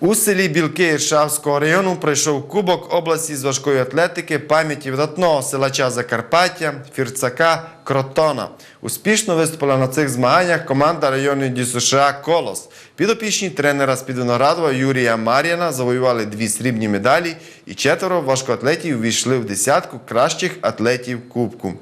У селі Білки Іршавського району пройшов Кубок області з важкої атлетики пам'яті видатного селача Закарпаття, Фірцака Кротона. Успішно виступила на цих змаганнях команда районної ДЮСШ Колос. Підопічні тренера з Підвиноградова Юрія Мар'яна завоювали дві срібні медалі і четверо важкоатлетів увійшли в десятку кращих атлетів Кубку.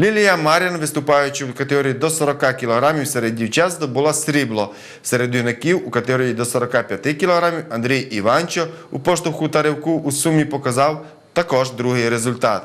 Лілія Мар'ян, виступаючи в категорії до 40 кг серед дівчат, здобула срібло. Серед юнаків у категорії до 45 кг Андрій Іванчо у поштовху та ривку у сумі показав також другий результат.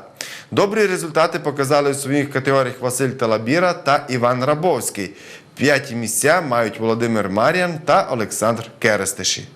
Добрі результати показали у своїх категоріях Василь Талабіра та Іван Рабовський. П'яті місця мають Володимир Мар'ян та Олександр Керестиші.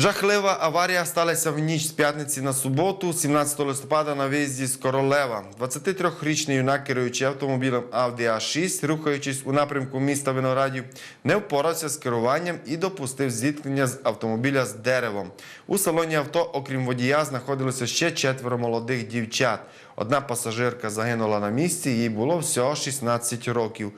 Жахлива аварія сталася в ніч з п'ятниці на суботу, 17 листопада на виїзді з Королева. 23-річний юнак, керуючи автомобілем Audi A6, рухаючись у напрямку міста Виноградів, не впорався з керуванням і допустив зіткнення з автомобіля з деревом. У салоні авто, окрім водія, знаходилося ще четверо молодих дівчат. Одна пасажирка загинула на місці, їй було всього 16 років.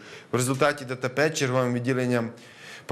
В результаті ДТП черговим відділенням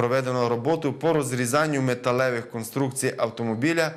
проведено роботу по розрізанню металевих конструкцій автомобіля,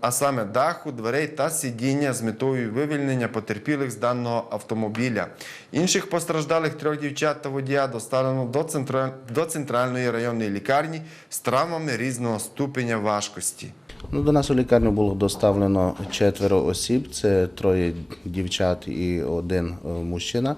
а, саме даху, дверей та сидіння з метою вивільнення потерпілих з даного автомобіля. Інших постраждалих трьох дівчат та водія доставлено до, центра... до центральної районної лікарні з травмами різного ступеня важкості. Ну, до нас у лікарню було доставлено четверо осіб, це троє дівчат і один е, мужчина.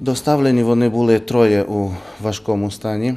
Доставлені вони були троє у важкому стані.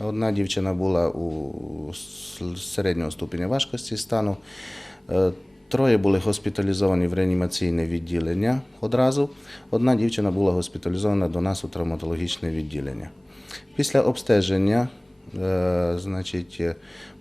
Одна дівчина була у середнього ступеня важкості стану. Е, Троє були госпіталізовані в реанімаційне відділення одразу. Одна дівчина була госпіталізована до нас у травматологічне відділення. Після обстеження Е, Значить, е,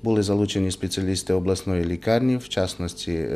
були залучені спеціалісти обласної лікарні, в частності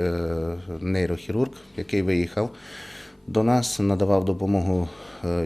нейрохірург, який виїхав до нас, надавав допомогу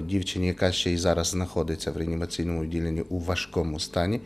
дівчині, яка ще й зараз знаходиться в реанімаційному відділенні у важкому стані.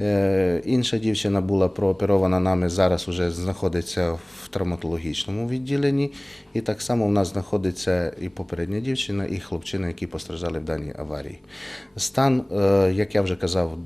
Е, Інша дівчина була прооперована нами, зараз вже знаходиться в травматологічному відділенні. І так само в нас знаходиться і попередня дівчина, і хлопчина, які постраждали в даній аварії. Стан, е, як я вже казав,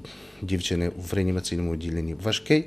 дівчини в реанімаційному відділенні важкий.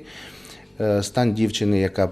Е, Стан дівчини, яка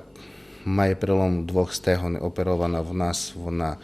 має перелом двох стегон, оперована в нас, вона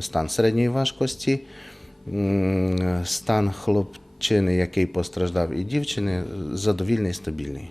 стан середньої важкості. Стан хлопчини, який постраждав, і дівчини задовільний і стабільний.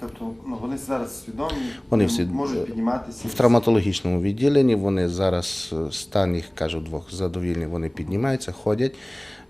Тобто ну, вони зараз свідомі, Вони всі можуть підніматися. в травматологічному відділенні. Вони зараз е, стан їх кажу двох задовільний. Вони піднімаються, ходять.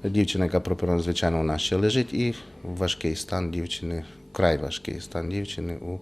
Дівчина, яка пропонована, звичайно, у нас ще лежить, і важкий стан дівчини, край важкий стан дівчини у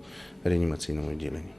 реанімаційному відділенні.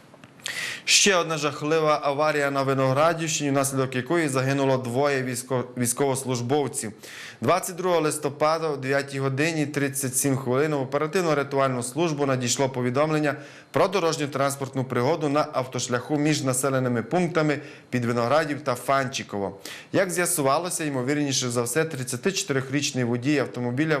Ще одна жахлива аварія на Виноградівщині, внаслідок якої загинуло двоє військо- військовослужбовців. 22 листопада о 9 годині 37 хвилин в оперативно-рятувальну службу надійшло повідомлення про дорожню транспортну пригоду на автошляху між населеними пунктами під Виноградів та Фанчиково. Як з'ясувалося, ймовірніше за все, 34-річний водій автомобіля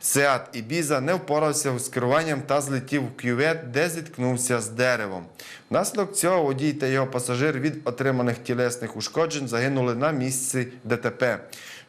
Сеат Ібіза не впорався з керуванням та злетів в кювет, де зіткнувся з деревом. Внаслідок цього водій та його пасажир від отриманих тілесних ушкоджень загинули на місці ДТП.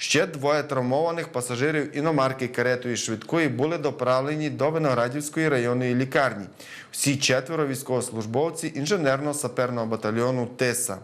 Ще двоє травмованих пасажирів іномарки каретої швидкої були доправлені до Виноградівської районної лікарні. Всі четверо військовослужбовці інженерно-саперного батальйону ТИСА.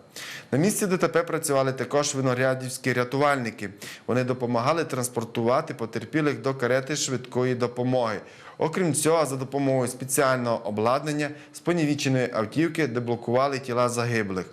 На місці ДТП працювали також виноградівські рятувальники. Вони допомагали транспортувати потерпілих до карети швидкої допомоги. Окрім цього, за допомогою спеціального обладнання з понівіченої автівки деблокували тіла загиблих.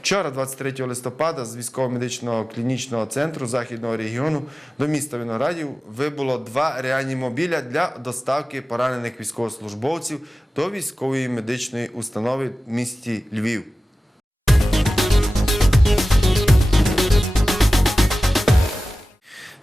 Вчора, 23 листопада, з військово-медичного клінічного центру західного регіону до міста Виноградів вибуло два реанімобіля для доставки поранених військовослужбовців до військової медичної установи в місті Львів.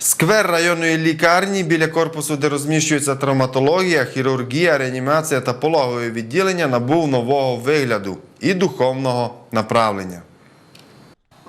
Сквер районної лікарні біля корпусу, де розміщується травматологія, хірургія, реанімація та пологове відділення, набув нового вигляду і духовного направлення.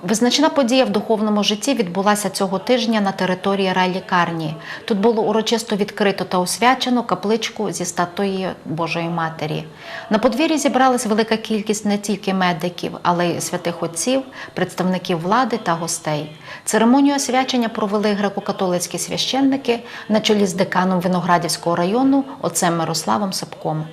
Визначна подія в духовному житті відбулася цього тижня на території райлікарні. Тут було урочисто відкрито та освячено капличку зі статуєю Божої Матері. На подвір'ї зібралась велика кількість не тільки медиків, але й святих отців, представників влади та гостей. Церемонію освячення провели греко-католицькі священники на чолі з деканом Виноградівського району отцем Мирославом Сапком.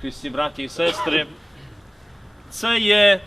Христі, браті і сестри, це є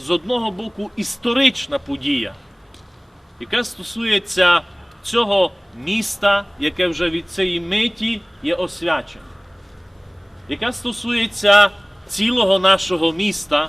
з одного боку історична подія, яка стосується цього міста, яке вже від цієї миті є освячене, яка стосується цілого нашого міста,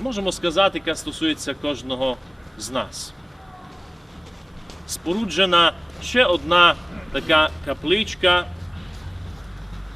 можемо сказати, яка стосується кожного з нас. Споруджена ще одна така капличка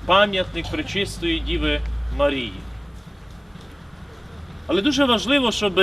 пам'ятник Пречистої Діви Марії. Але дуже важливо, щоб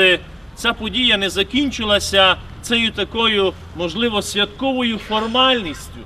ця подія не закінчилася цією такою, можливо, святковою формальністю,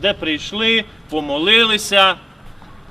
де прийшли, помолилися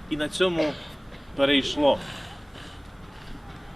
і на цьому перейшло.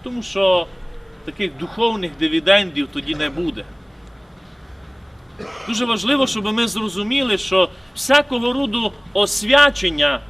Тому що таких духовних дивідендів тоді не буде. Дуже важливо, щоб ми зрозуміли, що всякого роду освячення,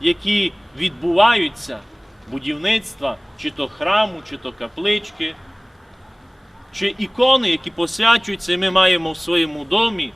які відбуваються, будівництва, чи то храму, чи то каплички, чи ікони, які посвячуються, і ми маємо в своєму домі,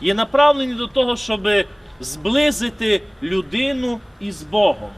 є направлені до того, щоб зблизити людину із Богом.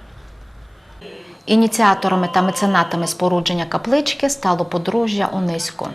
Ініціаторами та меценатами спорудження каплички стало подружжя Онисько.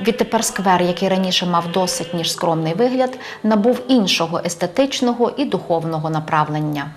Відтепер сквер, який раніше мав досить ніж скромний вигляд, набув іншого естетичного і духовного направлення.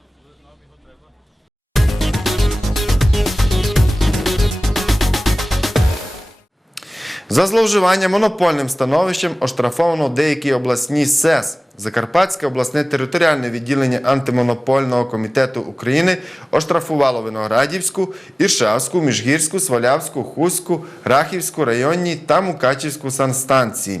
За зловживання монопольним становищем оштрафовано деякі обласні СЕС. Закарпатське обласне територіальне відділення антимонопольного комітету України оштрафувало Виноградівську, Іршавську, Міжгірську, Свалявську, Хуську, Рахівську районні та Мукачівську санстанції.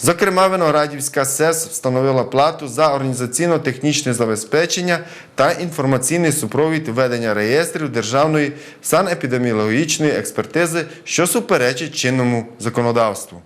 Зокрема, Виноградівська СЕС встановила плату за організаційно-технічне забезпечення та інформаційний супровід ведення реєстрів державної санепідеміологічної експертизи, що суперечить чинному законодавству.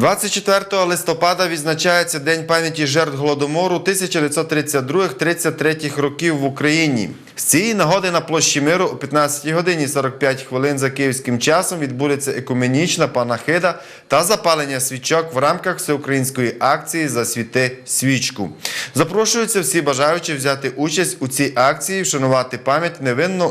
24 листопада відзначається День пам'яті жертв Голодомору 1932-33 років в Україні. З цієї нагоди на площі миру о 15 годині 45 хвилин за київським часом відбудеться екуменічна панахида та запалення свічок в рамках всеукраїнської акції Засвіти свічку. Запрошуються всі бажаючі взяти участь у цій акції, вшанувати пам'ять невинно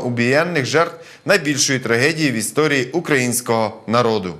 убієнних жертв найбільшої трагедії в історії українського народу.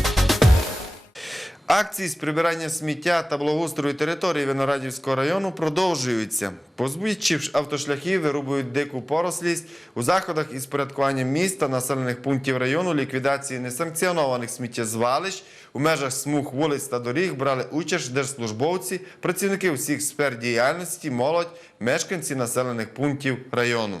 Акції з прибирання сміття та благоустрою території Виноградівського району продовжуються. Позбіччі автошляхів вирубують дику порослість у заходах із порядкуванням міста, населених пунктів району, ліквідації несанкціонованих сміттєзвалищ у межах смуг вулиць та доріг брали участь держслужбовці, працівники усіх сфер діяльності, молодь, мешканці населених пунктів району.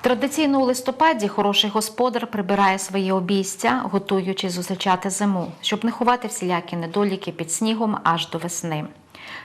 Традиційно у листопаді хороший господар прибирає своє обійстя, готуючи зустрічати зиму, щоб не ховати всілякі недоліки під снігом аж до весни.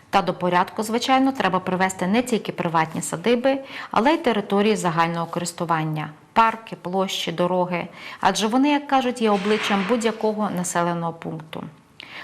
Та до порядку, звичайно, треба привести не тільки приватні садиби, але й території загального користування парки, площі, дороги, адже вони, як кажуть, є обличчям будь-якого населеного пункту.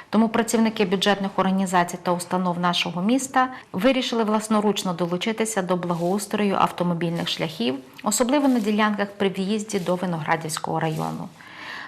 Тому працівники бюджетних організацій та установ нашого міста вирішили власноручно долучитися до благоустрою автомобільних шляхів, особливо на ділянках при в'їзді до Виноградівського району.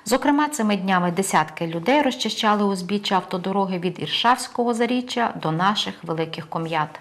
Зокрема, цими днями десятки людей розчищали узбіччя автодороги від Іршавського заріччя до наших великих ком'ят.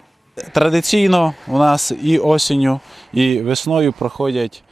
Традиційно у нас і осінню, і весною проходять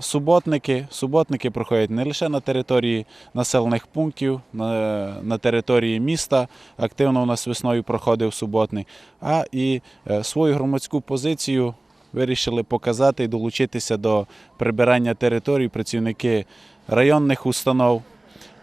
суботники. Суботники проходять не лише на території населених пунктів, на, на території міста. Активно у нас весною проходив суботник, а і е, свою громадську позицію вирішили показати і долучитися до прибирання територій працівники районних установ.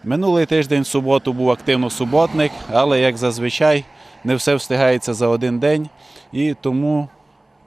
Минулий тиждень в суботу був активно суботник, але як зазвичай не все встигається за один день, і тому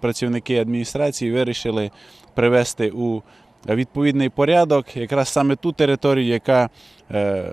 працівники адміністрації вирішили привести у відповідний порядок якраз саме ту територію, яка е,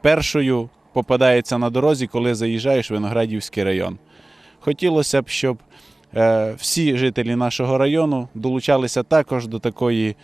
першою попадається на дорозі, коли заїжджаєш в Виноградівський район. Хотілося б, щоб е, всі жителі нашого району долучалися також до такої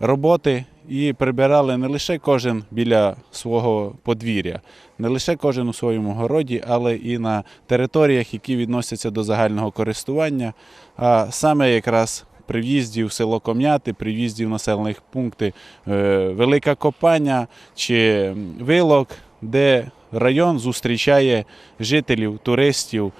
роботи і прибирали не лише кожен біля свого подвір'я, не лише кожен у своєму городі, але і на територіях, які відносяться до загального користування. А саме якраз при в'їзді в село Ком'яти, при в'їзді в населених пункти е, Велика Копання чи Вилок, де район зустрічає жителів, туристів,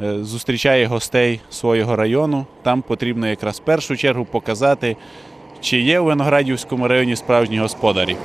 е, зустрічає гостей свого району. Там потрібно якраз в першу чергу показати, чи є у Виноградівському районі справжні господарі.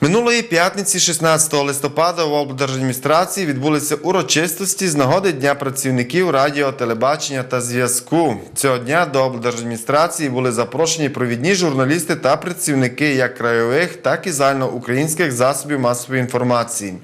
Минулої п'ятниці, 16 листопада, в облдержадміністрації відбулися урочистості з нагоди Дня працівників радіо, телебачення та зв'язку. Цього дня до облдержадміністрації були запрошені провідні журналісти та працівники як краєвих, так і загальноукраїнських засобів масової інформації.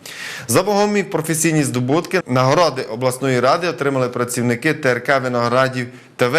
За вагомі професійні здобутки нагороди обласної ради отримали працівники ТРК Виноградів ТВ.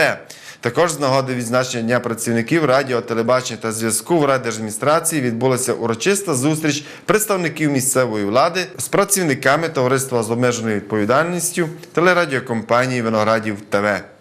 Також з нагоди відзначення Дня працівників радіо, телебачення та зв'язку в райдержадміністрації відбулася урочиста зустріч представників місцевої влади з працівниками товариства з обмеженою відповідальністю телерадіокомпанії Виноградів ТВ. –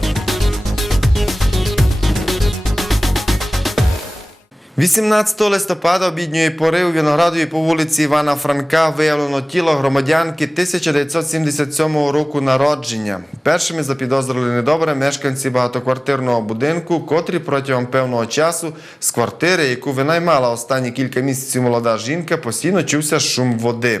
18 листопада обідньої пори у Виноградові по вулиці Івана Франка виявлено тіло громадянки 1977 року народження. Першими запідозрили недобре мешканці багатоквартирного будинку, котрі протягом певного часу з квартири, яку винаймала останні кілька місяців молода жінка, постійно чувся шум води.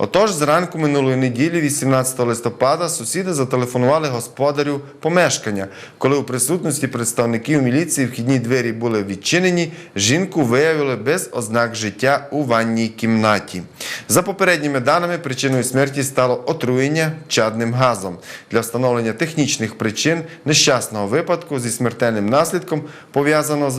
Отож, зранку минулої неділі, 18 листопада, сусіди зателефонували господарю помешкання. Коли у присутності представників міліції вхідні двері були відчинені, жінку виявили без ознак життя у ванній кімнаті. За попередніми даними, причиною смерті стало отруєння чадним газом. Для встановлення технічних причин нещасного випадку зі смертельним наслідком, пов'язаного з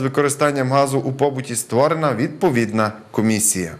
використанням газу у побуті, створена відповідна комісія.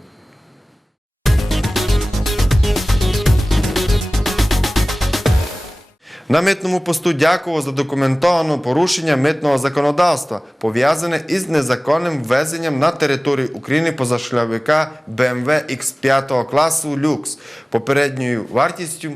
На митному посту дякував за задокументовано порушення митного законодавства, пов'язане із незаконним ввезенням на територію України позашляховика BMW X5 класу люкс. Попередньою вартістю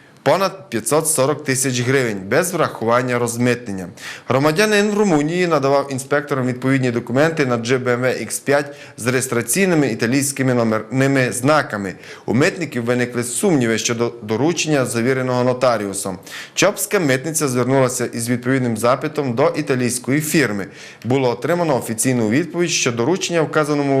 понад 540 тисяч гривень без врахування розмитнення. Громадянин Румунії надавав інспекторам відповідні документи на GBMW X5 з реєстраційними італійськими номерними знаками. У митників виникли сумніви щодо доручення, завіреного нотаріусом. Чопська митниця звернулася із відповідним запитом до італійської фірми. Було отримано офіційну відповідь, що доручення вказаному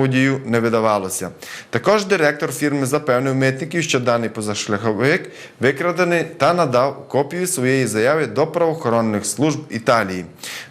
водію не видавалося. Також директор фірми запевнив митників, що даний позашляховик викрадений та надав копію своєї заяви до правоохоронних служб Італії.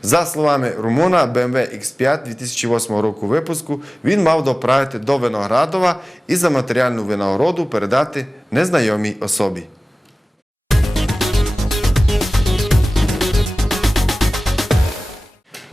За словами Румуна, BMW X5 2008 року випуску він мав доправити до Виноградова і за матеріальну винагороду передати незнайомій особі.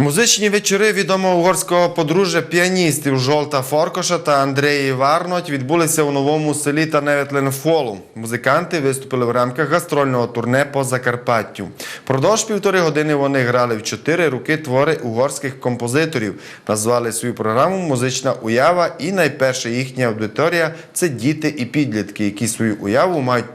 Музичні вечори відомого угорського подружжя піаністів Жолта Форкоша та Андреї Варноть відбулися у новому селі Таневетленфолу. Музиканти виступили в рамках гастрольного турне по Закарпаттю. Продовж півтори години вони грали в чотири руки твори угорських композиторів. Назвали свою програму Музична уява і найперша їхня аудиторія це діти і підлітки, які свою уяву мають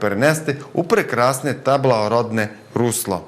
перенести у прекрасне та благородне русло.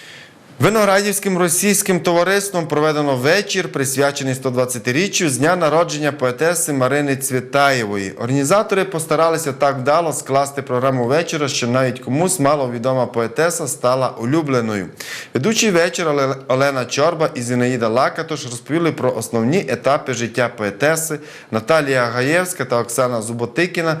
Виноградівським російським товариством проведено вечір, присвячений 120-річчю з дня народження поетеси Марини Цвітаєвої. Організатори постаралися так вдало скласти програму вечора, що навіть комусь маловідома поетеса стала улюбленою. Ведучий Оле- Олена Чорба і Зінаїда Лакатош розповіли про основні етапи життя поетеси. Наталія Гаєвська та Оксана Зуботикіна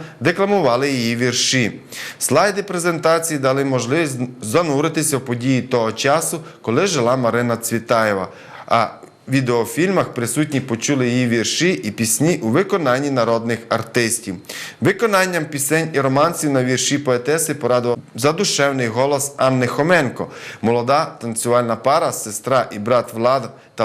декламували її вірші. Слайди презентації дали можливість зануритися в події того часу, коли жила Марина Цвітаєва. А в відеофільмах присутні почули її вірші і пісні у виконанні народних артистів. Виконанням пісень і романсів на вірші поетеси порадував задушевний голос Анни Хоменко. Молода танцювальна пара, сестра і брат Влад та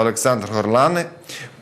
Олександр Горлани.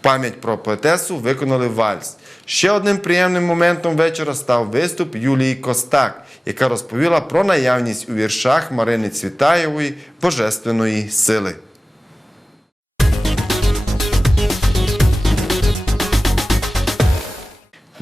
Пам'ять про поетесу виконали вальс. Ще одним приємним моментом вечора став виступ Юлії Костак, яка розповіла про наявність у віршах Марини Цвітаєвої божественної сили.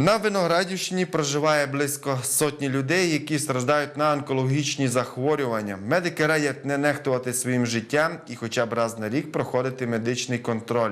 На Виноградівщині проживає близько сотні людей, які страждають на онкологічні захворювання. Медики радять не нехтувати своїм життям і хоча б раз на рік проходити медичний контроль.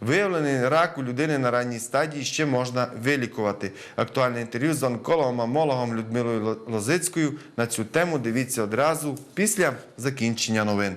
Виявлений рак у людини на ранній стадії ще можна вилікувати. Актуальне інтерв'ю з онкологом-амологом Людмилою Лозицькою на цю тему дивіться одразу після закінчення новин.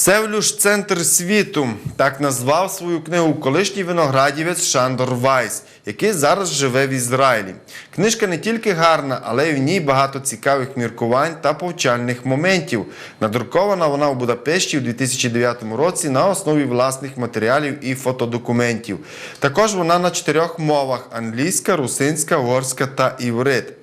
Севлюш центр світу так назвав свою книгу колишній виноградівець Шандор Вайс, який зараз живе в Ізраїлі. Книжка не тільки гарна, але й в ній багато цікавих міркувань та повчальних моментів. Надрукована вона у Будапешті у 2009 році на основі власних матеріалів і фотодокументів. Також вона на чотирьох мовах: англійська, русинська, угорська та іврит.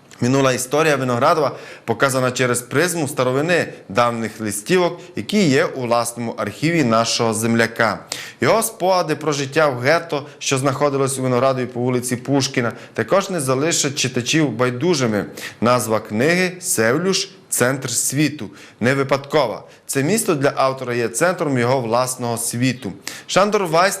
Минула історія Виноградова показана через призму старовини давніх листівок, які є у власному архіві нашого земляка. Його спогади про життя в гетто, що знаходилось у Виноградові по вулиці Пушкіна, також не залишать читачів байдужими. Назва книги Севлюш. Центр світу не випадкова. Це місто для автора є центром його власного світу. Шандор Вайс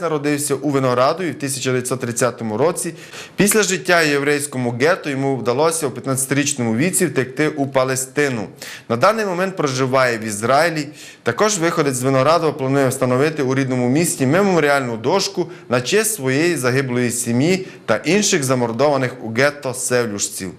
народився у Виноградові в 1930 році. Після життя єврейському гетто йому вдалося у 15-річному віці втекти у Палестину. На даний момент проживає в Ізраїлі. Також виходець з Виноградова планує встановити у рідному місті меморіальну дошку на честь своєї загиблої сім'ї та інших замордованих у гетто севлюшців.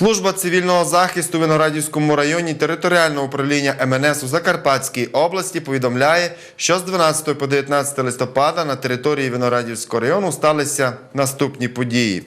Служба цивільного захисту в Виноградівському районі територіального управління МНС у Закарпатській області повідомляє, що з 12 по 19 листопада на території Виноградівського району сталися наступні події.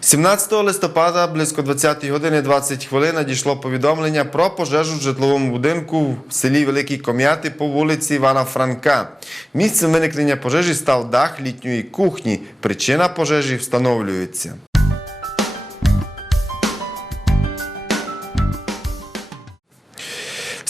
17 листопада близько 20 години 20 хвилин надійшло повідомлення про пожежу в житловому будинку в селі Великі Ком'яти по вулиці Івана Франка. Місцем виникнення пожежі став дах літньої кухні. Причина пожежі встановлюється.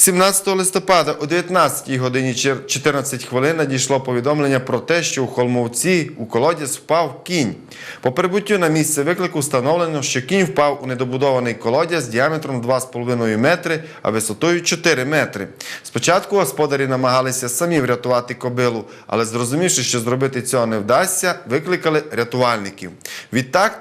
17 листопада о 19 годині 14 хвилин надійшло повідомлення про те, що у Холмовці у колодязь впав кінь. По прибуттю на місце виклику встановлено, що кінь впав у недобудований колодязь діаметром 2,5 метри, а висотою 4 метри. Спочатку господарі намагалися самі врятувати кобилу, але зрозумівши, що зробити цього не вдасться, викликали рятувальників. Відтак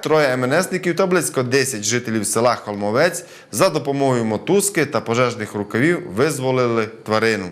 троє МНСників та близько 10 жителів села Холмовець за допомогою мотузки та пожежних рукавів визволили тварину.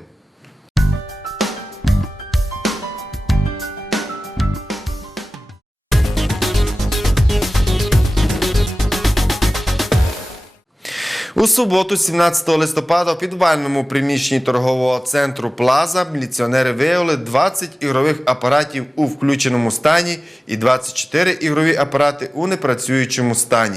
У суботу, 17 листопада, у підвальному приміщенні торгового центру Плаза міліціонери виявили 20 ігрових апаратів у включеному стані і 24 ігрові апарати у непрацюючому стані.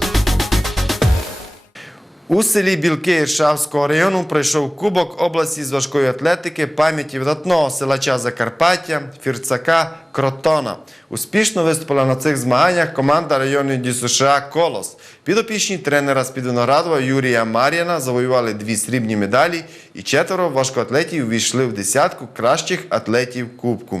У селі Білки Іршавського району пройшов Кубок області з важкої атлетики пам'яті видатного селача Закарпаття, Фірцака Кротона. Успішно виступила на цих змаганнях команда районної ДЮСШ Колос. Підопічні тренера з Підвиноградова Юрія Мар'яна завоювали дві срібні медалі і четверо важкоатлетів увійшли в десятку кращих атлетів Кубку.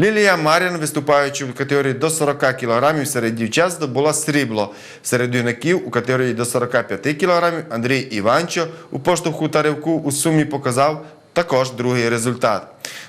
Лілія Мар'ян, виступаючи в категорії до 40 кг серед дівчат, здобула срібло. Серед юнаків у категорії до 45 кг Андрій Іванчо у поштовху та ривку у сумі показав також другий результат.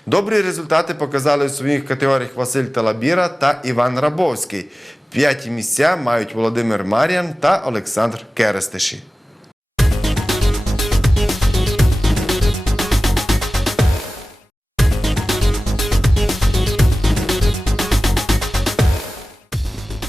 Добрі результати показали у своїх категоріях Василь Талабіра та Іван Рабовський. П'яті місця мають Володимир Мар'ян та Олександр Керестиші.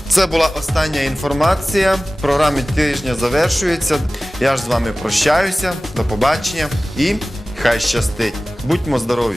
Це була остання інформація. Програма тижня завершується. Я ж з вами прощаюся. До побачення і хай щастить. Будьмо здорові!